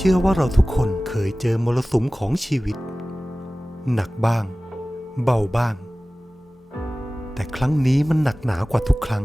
เชื่อว่าเราทุกคนเคยเจอมรสุมของชีวิต หนักบ้าง เบาบ้าง แต่ครั้งนี้มันหนักหนากว่าทุกครั้ง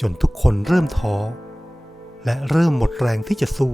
จนทุกคนเริ่มท้อ และเริ่มหมดแรงที่จะสู้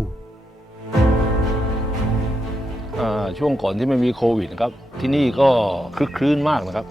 ช่วงก่อนที่ไม่มีโควิดนะครับ ที่นี่ก็คลึกคลื้นมากนะครับ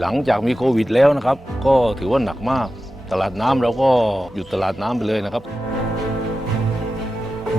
หลังจากมีโควิดแล้วนะครับ ก็ถือว่าหนักมาก ตลาดน้ำเราก็หยุดตลาดน้ำไปเลยนะครับ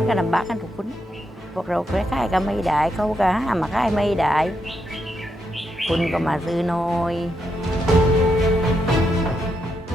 ก็ลำบากกันทุกคนพวกเราคล้ายก็ไม่ได้เขาก็ห้ามมาขายไม่ได้คุณก็มาซื้อน้อย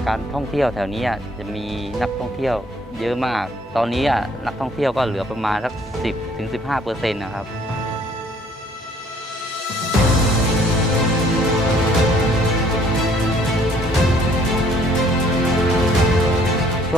การท่องเที่ยวแถวนี้อะจะมีนักท่องเที่ยว เยอะมาก ตอนนี้อะนักท่องเที่ยวก็เหลือประมาณสัก 10ถึง15เปอร์เซ็นต์นะครับ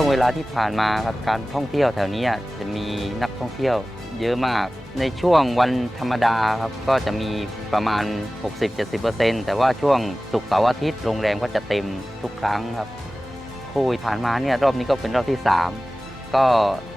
ช่วงเวลาที่ผ่านมาครับการท่องเที่ยวแถวนี้จะมีนักท่องเที่ยวเยอะมาก ในช่วงวันธรรมดาครับก็จะมีประมาณ 60-70%แต่ว่าช่วงศุกร์เสาร์อาทิตย์โรงแรมก็จะเต็มทุกครั้งครับโควิดผ่านมาเนี่ยรอบนี้ก็เป็นรอบที่ 3 ก็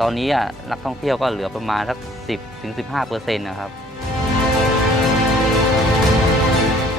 ตอนนี้นักท่องเที่ยวก็เหลือประมาณสัก 10ถึง15เปอร์เซ็นต์นะครับ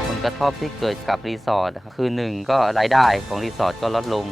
ผลกระทบที่เกิดกับรีสอร์ทครับคือ 1 ก็รายได้ของรีสอร์ทก็ลดลง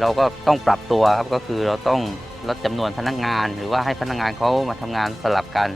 เราก็ต้องปรับตัวครับก็คือเราต้องลดจำนวนพนักงาน หรือว่าให้พนักงานเขามาทำงานสลับกัน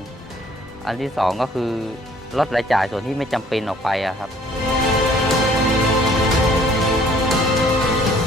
อันที่ 2 ก็คือลดรายจ่ายส่วนที่ไม่จำเป็นออกไปครับ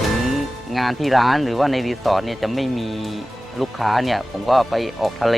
ถึงงานที่ร้านหรือว่าในรีสอร์ทเนี่ยจะไม่มีลูกค้าเนี่ยผมก็ไปออกทะเล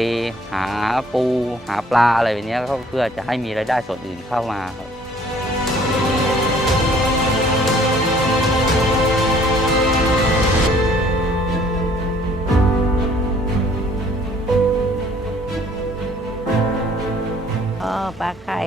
หาปู หาปลาอะไรแบบนี้เพื่อจะให้มีรายได้ส่วนอื่นเข้ามาครับ ไข่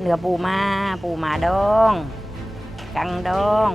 เนื้อปูมาปูมาดอง กังดอง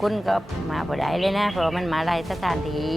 คุณก็มาบ่ได้เลยนะ เพราะมันมาหลายสถานที่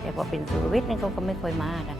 แต่พอเป็นสุรวิทย์นี่เขาก็ไม่ค่อยมากัน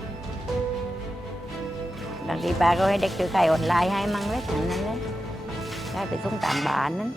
บางทีป้าก็ให้เด็กซื้อไข่ออนไลน์ให้มั่งเลยอย่างนั้นเลยได้ไปส่งตามบ้านนั้น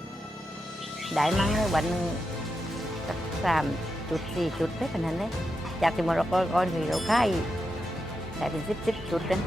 ได้มั่งเลยวันหนึงสักสามจุดสี่จุดได้ขนาดนั้นเลยจากที่มรกตก่อนที่เราขายได้เป็นสิบสิบจุดนั้น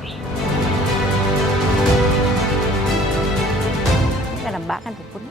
ก็ลำบากกันทุกคน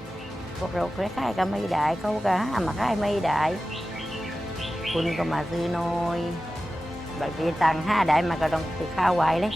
พวกเราเคล้ายก็ไม่ได้เขาก็ห้ามมาขายไม่ได้คุณก็มาซื้อน้อยบางทีตังห้าได้มาก็ต้องซื้อข้าวไว้เลย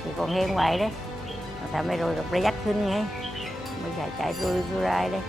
ซื้อกองเฮงไว้เลยทำให้เราประหยัดขึ้นไง ไม่ใช่ใจ่ายสุรุ่ยสุร่ายเลย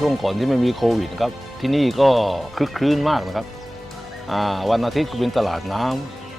ช่วงก่อนที่ไม่มีโควิดนะครับที่นี่ก็คลึกคลื้นมากนะครับวันอาทิตย์ก็เป็นตลาดน้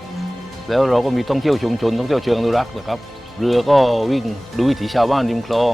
ำแล้วเราก็มีท่องเที่ยวชุมชนท่องเที่ยวเชิงอนุรักษ์นะครับ เรือก็วิ่งดูวิถีชาวบ้านริมคลอง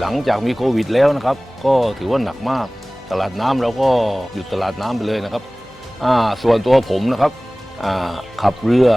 หลังจากมีโควิดแล้วนะครับ ก็ถือว่าหนักมาก ตลาดน้ำเราก็หยุดตลาดน้ำไปเลยนะครับส่วนตัวผมนะครับขับเรือ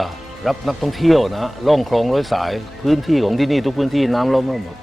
รับนักท่องเที่ยวนะล่องคลองร้อยสายพื้นที่ของที่นี่ทุกพื้นที่น้ำล้นหมด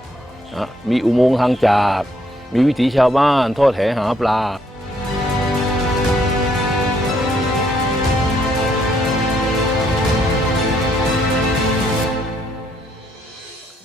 นะมีอุโมงค์ทางจาก มีวิถีชาวบ้านทอดแหหาปลา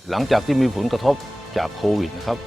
หลังจากที่มีผลกระทบจากโควิดนะครับ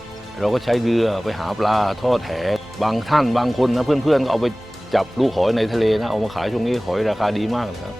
เราก็ใช้เรือไปหาปลาทอดแหบางท่านบางคนนะเพื่อนๆก็เอาไปจับลูกหอยในทะเลนะเอามาขายช่วงนี้หอยราคาดีมากนะครับ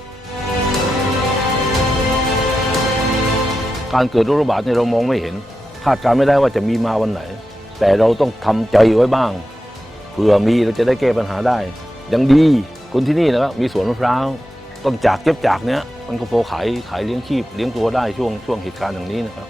การเกิดโรคระบาดเนี่ยเรามองไม่เห็นคาดการไม่ได้ว่าจะมีมาวันไหน แต่เราต้องทำใจไว้บ้างเผื่อมีเราจะได้แก้ปัญหาได้ยังดีคนที่นี่นะครับมีสวนมะพร้าวต้นจากเก็บจากเนี้ยมันก็พอขายขายเลี้ยงชีพเลี้ยงตัวได้ช่วงช่วงเหตุการณ์อย่างนี้นะครับ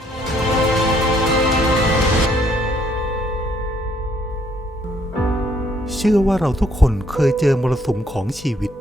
เชื่อว่าเราทุกคนเคยเจอมรสุมของชีวิต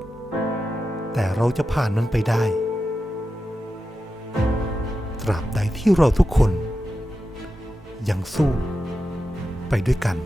แต่เราจะผ่านมันไปได้ ราบใดที่เราทุกคน ยังสู้ไปด้วยกัน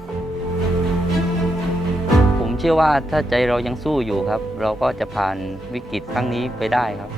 ผมเชื่อว่าถ้าใจเรายังสู้อยู่ครับ เราก็จะผ่านวิกฤตครั้งนี้ไปได้ครับ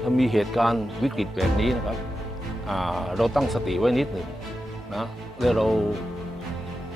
ถ้ามีเหตุการณ์วิกฤตแบบนี้นะครับอ่าเราตั้งสติไว้นิดหนึ่งนะแล้วเรา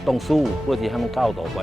ต้องสู้เพื่อที่ให้มันก้าวต่อไป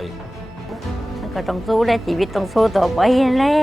มันก็ต้องสู้ได้ชีวิตต้องสู้ต่อไปนั่นแหละ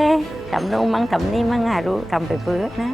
ทำโน่นมั่งทำนี่มั่งหารู้ทำไปเพื่อนะ